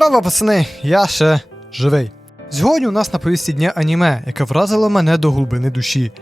Здорово, пацани! Я ще живий. Сьогодні у нас на повісті дня аніме, яке вразило мене до глибини душі.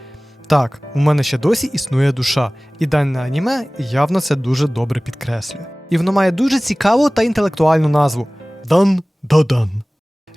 Так, у мене ще досі існує душа, і дане аніме явно це дуже добре підкреслює. І воно має дуже цікаву та інтелектуальну назву Дан Дадан.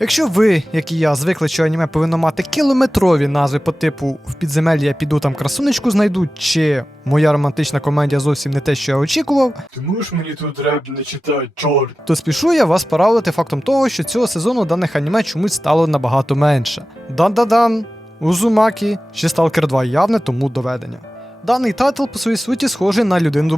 Якщо ви, як і я, звикли, що аніме повинно мати кілометрові назви по типу В підземелі я піду там красунечку знайду, чи Моя романтична комедія зовсім не те, що я очікував, Тому ж мені тут реп не читати, чорт. то спішу я вас порадувати фактом того, що цього сезону даних аніме чомусь стало набагато менше. Дан-дан-дан, Узумакі, ще Stalker 2 явне тому доведення. Даний тайтл по своїй суті схожий на людину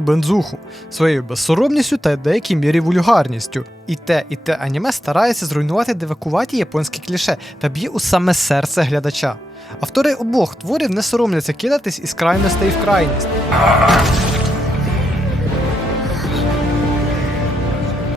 бензуху, своєю безсоромністю та деякій мірі вульгарністю. І те, і те аніме старається зруйнувати дивакуваті японські кліше та б'є у саме серце глядача. Автори обох творів не соромляться кидатись із крайностей в крайність.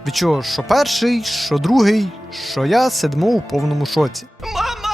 Від чого що перший, що другий, що я сидимо у повному шоці. Мама!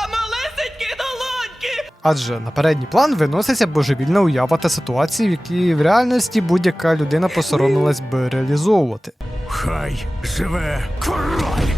Адже на передній план виноситься божевільна уява та ситуації, в які в реальності будь-яка людина посоромилась би реалізовувати. Хай живе король!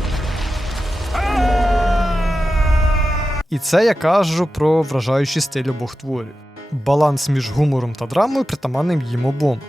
І це я кажу про вражаючий стиль обох творів. Баланс між гумором та драмою притаманним їм обом.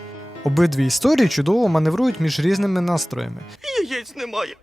Обидві історії чудово маневрують між різними настроями. Яєць немає.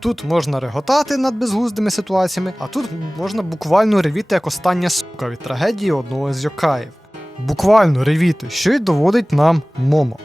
Тут можна реготати над безглуздими ситуаціями, а тут можна буквально ревіти як остання сука від трагедії одного з йокаїв. Буквально ревіти, що й доводить нам Момо.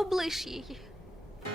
Облиш її.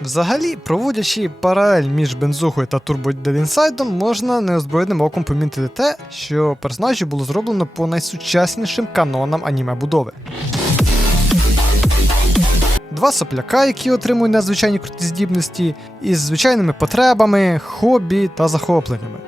Взагалі, проводячи паралель між бензухою та Turbo Dead Inside, можна неозброєним оком помітити те, що персонажів було зроблено по найсучаснішим канонам аніме будови. Два сопляка, які отримують надзвичайні круті здібності, із звичайними потребами, хобі та захопленнями.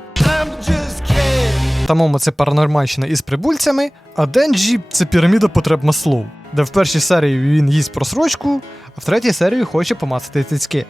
Тамомо це паранормальщина із прибульцями, а Денджі це піраміда потреб Маслоу, де в першій серії він їсть просрочку, а в третій серії хоче помацати цицьки.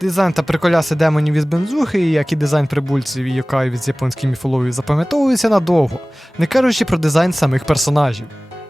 Дизайн та приколяси демонів із бензухи, як і дизайн прибульців і йокаїв із японської міфології запам'ятовуються надовго, не кажучи про дизайн самих персонажів.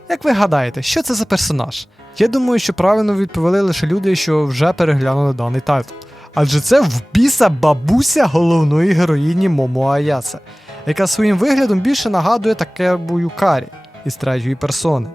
Як ви гадаєте, що це за персонаж? Я думаю, що правильно відповіли лише люди, що вже переглянули даний тайтл. Адже це вбіса бабуся головної героїні Момо Аясе, яка своїм виглядом більше нагадує Такебу Юкарі із третьої персони.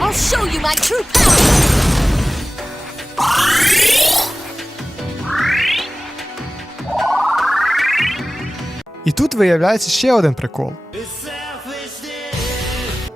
I'll show you my true. І тут виявляється ще один прикол.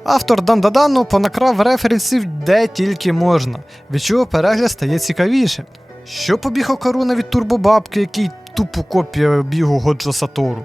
Автор Дандадану понакрав референсів де тільки можна, від чого перегляд стає цікавішим. Що побіг Окаруна від турбобабки, який тупо копія бігу Годжо Сатору.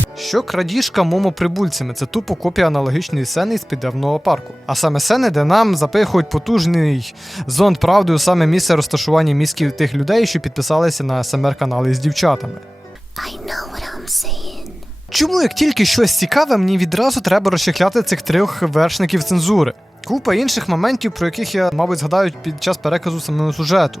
Що крадіжка момо прибульцями це тупо копія аналогічної сцени із піддавного парку. А саме сцени, де нам запихують потужний зонд правди у саме місце розташування мізків тих людей, що підписалися на СМР канали з дівчатами. I know what I'm saying. Чому як тільки щось цікаве, мені відразу треба розчехляти цих трьох вершників цензури? Купа інших моментів, про яких я, мабуть, згадаю під час переказу самого сюжету,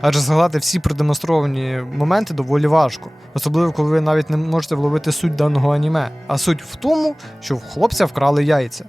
адже згадати всі продемонстровані моменти доволі важко, особливо коли ви навіть не можете вловити суть даного аніме. А суть в тому, що в хлопця вкрали яйця.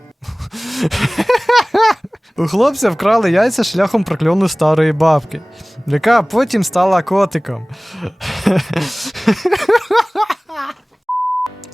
У хлопця вкрали яйця шляхом прокльону старої бабки, яка потім стала котиком.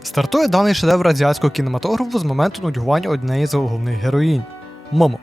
Стартує даний шедевр азіатського кінематографу з моменту нудьгування однієї з головних героїнь Момо.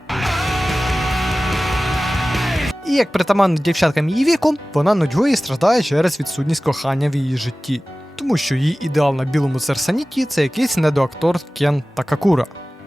І як притаманно дівчаткам її віку, вона нудьгує і страждає через відсутність кохання в її житті, тому що її ідеал на білому серсаніті це якийсь недоактор Кен Такакура.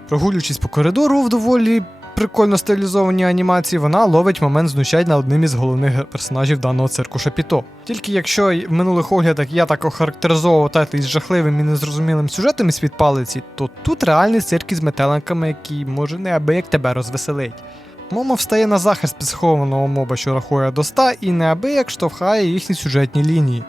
Прогулюючись по коридору в доволі прикольно стилізованій анімації, вона ловить момент знущань над одним із головних персонажів даного цирку Шапіто. Тільки якщо в минулих оглядах я так охарактеризовував тайтл із жахливим і незрозумілим сюжетом із від палиці, то тут реальний цирк із метеликами, який може неабияк тебе розвеселить. Момо встає на захист підсхованого моба, що рахує до 100, і неабияк штовхає їхні сюжетні лінії.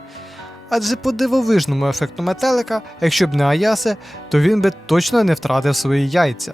Адже по дивовижному ефекту метелика, якщо б не Аясе, то він би точно не втратив свої яйця.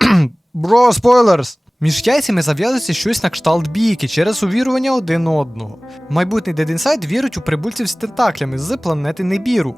Бро, спойлерс! Між яйцями зав'язується щось на кшталт бійки через увірування один одного. Майбутній Inside вірить у прибульців з тентаклями з планети Небіру.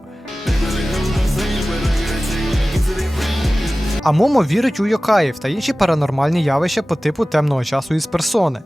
А Момо вірить у Йокаїв та інші паранормальні явища по типу темного часу із персони.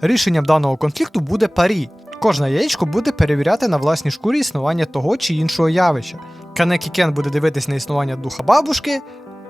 Рішенням даного конфлікту буде парі. Кожне яєчко буде перевіряти на власній шкурі існування того чи іншого явища. Канекі Кен буде дивитись на існування духа бабушки,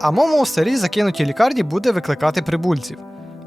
а Момо у старій закинутій лікарні буде викликати прибульців.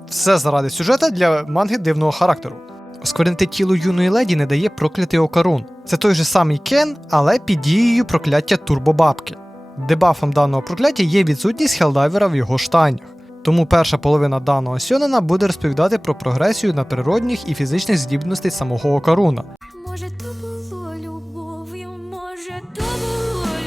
Все заради сюжета для манги дивного характеру. Осквернити тіло юної леді не дає проклятий окарун. Це той же самий Кен, але під дією прокляття турбобабки. Дебафом даного прокляття є відсутність хелдайвера в його штанях. Тому перша половина даного сьонена буде розповідати про прогресію на природних і фізичних здібностей самого окаруна. Може, то було любов'ю, може, то було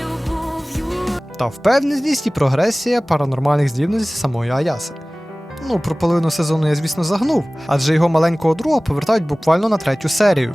любов'ю. та впевненість і прогресія паранормальних здібностей самої Аяси. Ну, про половину сезону я, звісно, загнув, адже його маленького друга повертають буквально на третю серію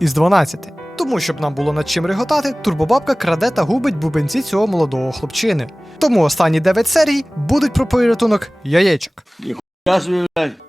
із 12. Тому, щоб нам було над чим реготати, турбобабка краде та губить бубенці цього молодого хлопчини. Тому останні 9 серій будуть про порятунок яєчок.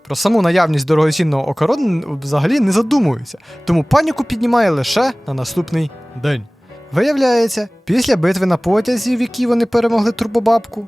Про саму наявність дорогоцінного окорону взагалі не задумуюся, тому паніку піднімає лише на наступний день. Виявляється, після битви на потязі, в якій вони перемогли турбобабку,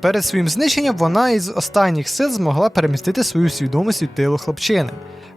перед своїм знищенням вона із останніх сил змогла перемістити свою свідомість від тилу хлопчини.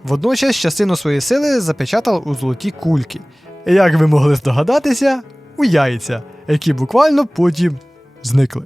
Водночас частину своєї сили запечатала у золоті кульки. Як ви могли здогадатися, у яйця, які буквально потім зникли.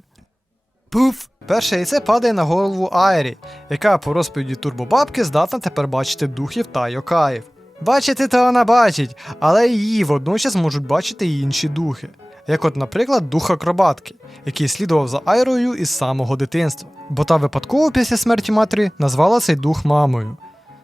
Пуф! Перше яйце падає на голову Айрі, яка по розповіді турбобабки здатна тепер бачити духів та йокаїв. Бачити то вона бачить, але її водночас можуть бачити і інші духи. Як от, наприклад, дух акробатки, який слідував за Айрою із самого дитинства, бо та випадково після смерті матері назвала цей дух мамою.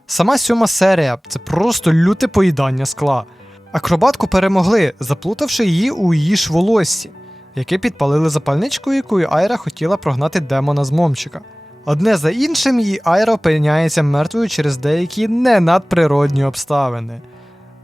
Сама сьома серія це просто люте поїдання скла. Акробатку перемогли, заплутавши її у її ж волоссі, яке підпалили запальничкою, якою Айра хотіла прогнати демона з момчика. Одне за іншим, і Айра опиняється мертвою через деякі не надприродні обставини.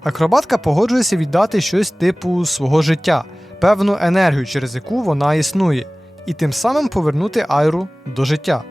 Акробатка погоджується віддати щось типу свого життя, певну енергію, через яку вона існує, і тим самим повернути Айру до життя.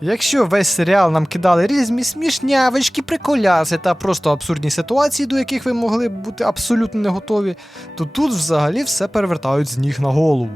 Якщо весь серіал нам кидали різні смішнявички, приколяси та просто абсурдні ситуації, до яких ви могли б бути абсолютно не готові, то тут взагалі все перевертають з ніг на голову.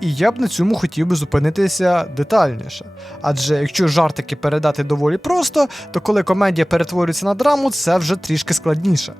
І я б на цьому хотів би зупинитися детальніше. Адже якщо жартики передати доволі просто, то коли комедія перетворюється на драму, це вже трішки складніше.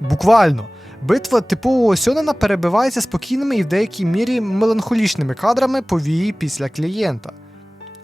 Буквально, битва типового сьонена перебивається спокійними і в деякій мірі меланхолічними кадрами повії після клієнта.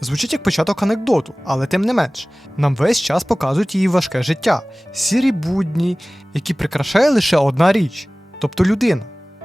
Звучить як початок анекдоту, але тим не менш, нам весь час показують її важке життя, сірі будні, які прикрашає лише одна річ, тобто людина,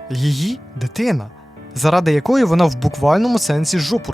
її дитина, заради якої вона в буквальному сенсі жопу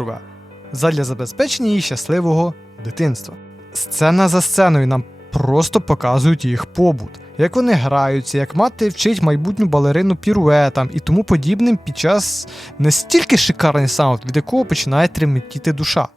задля забезпечення її щасливого дитинства. Сцена за сценою нам просто показують їх побут, як вони граються, як мати вчить майбутню балерину піруетам і тому подібним під час настільки шикарний саунд, від якого починає тремтіти душа.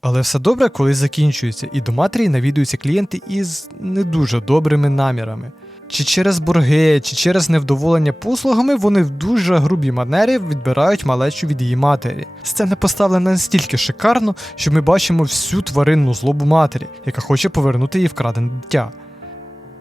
Але все добре, коли закінчується, і до матері навідуються клієнти із не дуже добрими намірами. Чи через борги, чи через невдоволення послугами вони в дуже грубій манері відбирають малечу від її матері. Сцена поставлена настільки шикарно, що ми бачимо всю тваринну злобу матері, яка хоче повернути їй вкрадене дитя.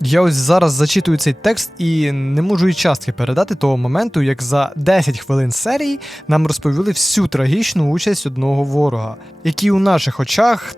Я ось зараз зачитую цей текст і не можу і частки передати того моменту, як за 10 хвилин серії нам розповіли всю трагічну участь одного ворога, який у наших очах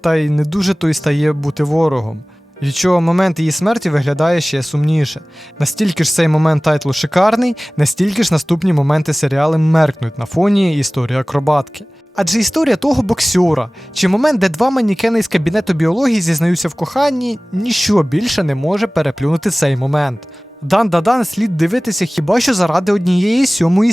та й не дуже той стає бути ворогом. Від чого момент її смерті виглядає ще сумніше. Настільки ж цей момент тайтлу шикарний, настільки ж наступні моменти серіали меркнуть на фоні історії акробатки. Адже історія того боксера, чи момент, де два манікени із кабінету біології зізнаються в коханні, ніщо більше не може переплюнути цей момент. Дан Дадан слід дивитися хіба що заради однієї сьомої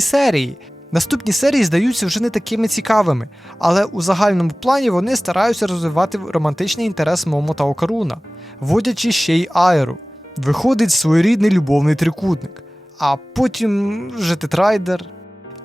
серії. Наступні серії здаються вже не такими цікавими, але у загальному плані вони стараються розвивати романтичний інтерес Момо та Окаруна, вводячи ще й Айру. Виходить своєрідний любовний трикутник, а потім вже тетрайдер.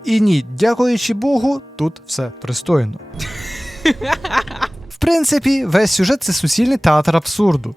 І ні, дякуючи Богу, тут все пристойно. В принципі, весь сюжет це суцільний театр абсурду.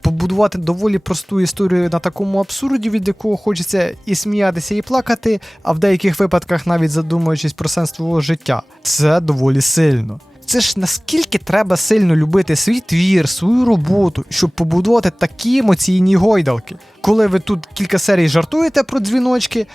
Побудувати доволі просту історію на такому абсурді, від якого хочеться і сміятися, і плакати, а в деяких випадках навіть задумуючись про сенс твого життя, це доволі сильно. Це ж наскільки треба сильно любити свій твір, свою роботу, щоб побудувати такі емоційні гойдалки. Коли ви тут кілька серій жартуєте про дзвіночки,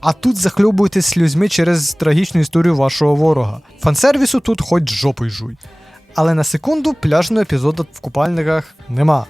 А тут захльобуєтесь сльозьми через трагічну історію вашого ворога. Фансервісу тут хоч жопою жуй. Але на секунду пляжного епізоду в купальниках нема.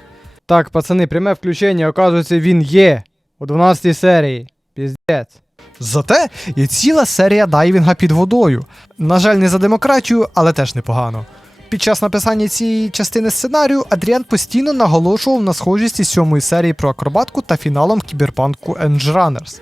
Так, пацани, пряме включення, оказується, він є у 12 серії. Піздець. Зате є ціла серія дайвінга під водою. На жаль, не за демократію, але теж непогано. Під час написання цієї частини сценарію Адріан постійно наголошував на схожісті сьомої серії про акробатку та фіналом кіберпанку Edge Runners.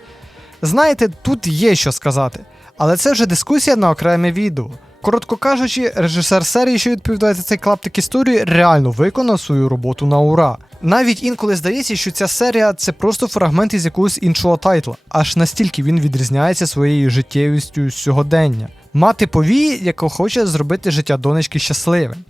Знаєте, тут є що сказати, але це вже дискусія на окреме відео. Коротко кажучи, режисер серії, що відповідає за цей клаптик історії, реально виконав свою роботу на ура. Навіть інколи здається, що ця серія це просто фрагмент із якогось іншого тайтла, аж настільки він відрізняється своєю життєвістю сьогодення. Мати повії, яка хоче зробити життя донечки щасливим.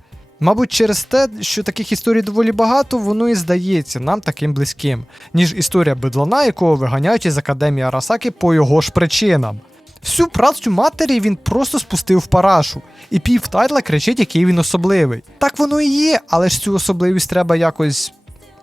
Мабуть, через те, що таких історій доволі багато, воно і здається нам таким близьким, ніж історія бидлана, якого виганяють із академії Арасаки по його ж причинам. Всю працю матері він просто спустив в парашу, і пів тайтла кричить, який він особливий. Так воно і є, але ж цю особливість треба якось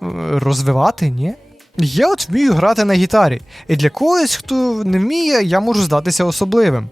е, розвивати, ні? Я от вмію грати на гітарі, і для когось, хто не вміє, я можу здатися особливим.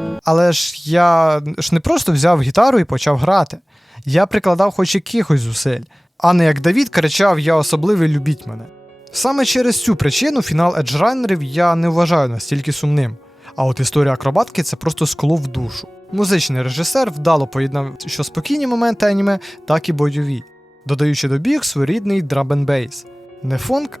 Але ж я ж не просто взяв гітару і почав грати. Я прикладав хоч якихось зусиль, а не як Давід кричав Я особливий, любіть мене. Саме через цю причину фінал еджранерів я не вважаю настільки сумним. А от історія акробатки це просто скло в душу. Музичний режисер вдало поєднав що спокійні моменти аніме, так і бойові, додаючи до біг своєрідний драбенбейс. Не фонк,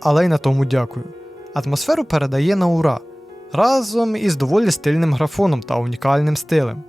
але й на тому дякую. Атмосферу передає на ура, разом із доволі стильним графоном та унікальним стилем.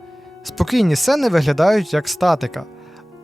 Спокійні сцени виглядають як статика,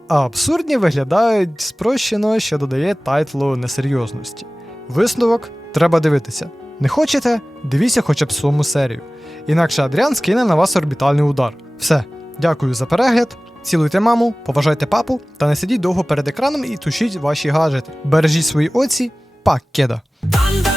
а абсурдні виглядають спрощено, що додає тайтлу несерйозності. Висновок треба дивитися. Не хочете? Дивіться хоча б саму серію. Інакше Адріан скине на вас орбітальний удар. Все, дякую за перегляд. Цілуйте маму, поважайте папу та не сидіть довго перед екраном і тушіть ваші гаджети. Бережіть свої оці, пакеда. Дан-да-дан,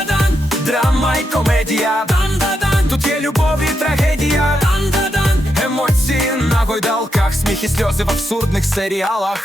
драма і комедія. Дан-да-дан, тут є любов і трагедія. Дан-да-дан, емоції на гойдалках, сміх і сльози в абсурдних серіалах.